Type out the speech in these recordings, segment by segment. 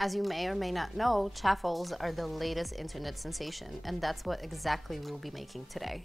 As you may or may not know, chaffles are the latest internet sensation, and that's what exactly we'll be making today.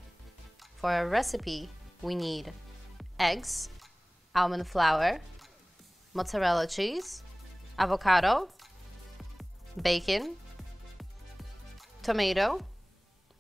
For our recipe, we need eggs, almond flour, mozzarella cheese, avocado, bacon, tomato,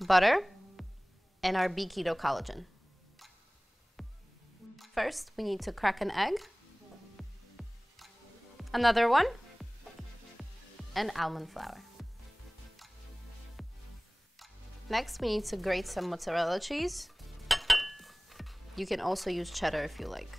butter, and our BeKeto collagen. First, we need to crack an egg, another one, and almond flour. Next, we need to grate some mozzarella cheese. You can also use cheddar if you like.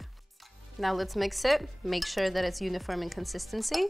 Now let's mix it. Make sure that it's uniform in consistency.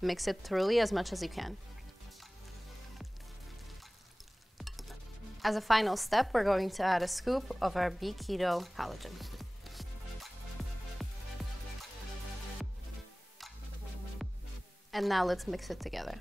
Mix it thoroughly as much as you can. As a final step, we're going to add a scoop of our BeKeto collagen. And now let's mix it together.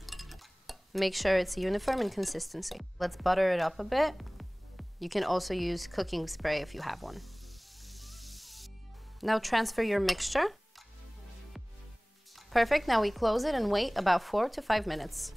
Make sure it's uniform in consistency. Let's butter it up a bit. You can also use cooking spray if you have one. Now transfer your mixture. Perfect, now we close it and wait about four to five minutes.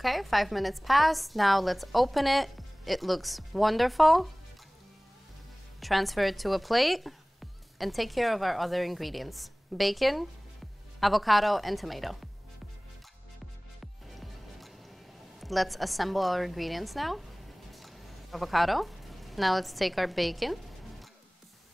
Okay, five minutes passed. Now let's open it. It looks wonderful. Transfer it to a plate and take care of our other ingredients. Bacon, avocado, and tomato. Let's assemble our ingredients now. Avocado. Now let's take our bacon.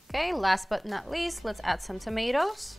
Okay, last but not least, let's add some tomatoes.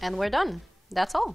And we're done. That's all.